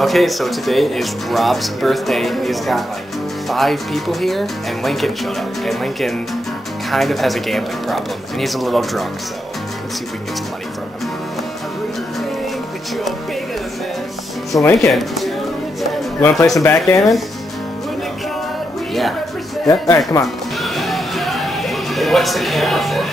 Okay, so today is Rob's birthday. He's got like five people here, and Lincoln showed up. And Lincoln kind of has a gambling problem, and he's a little drunk, so let's see if we can get some money from him. So Lincoln, you want to play some backgammon? Yeah. Yeah? Alright, come on. What's the camera for?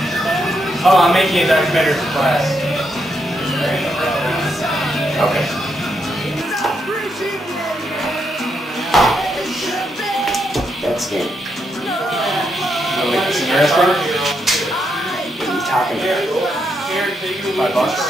Oh, I'm making a documentary for class. Okay. What are you talking about? Five bucks.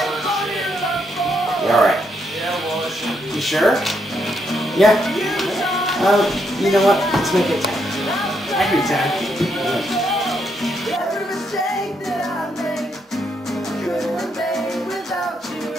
Yeah, alright. You sure? Yeah. Um, you know what? Let's make it 10. I can do 10. Every mistake that I make couldn't have made without you.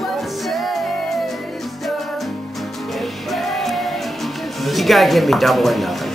What's said is done. It rains You gotta give me double or nothing.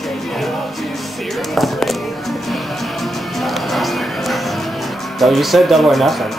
No, you said double or nothing.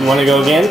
You want to go again?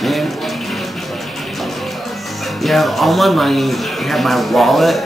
Yeah. You have all my money, you have my wallet,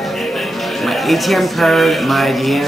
my ATM card, my ID.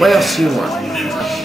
What else do you want?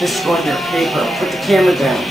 Don't want on your paper. Put the camera down.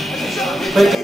Put it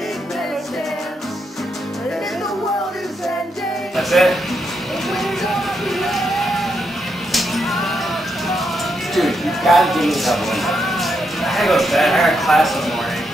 And if the world is ending, That's it? Dude, you gotta give me or. I gotta go to bed. I got class in the morning.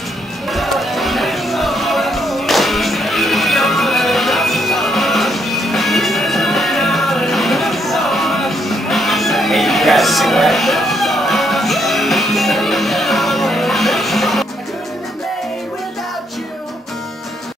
Hey, you got a cigarette?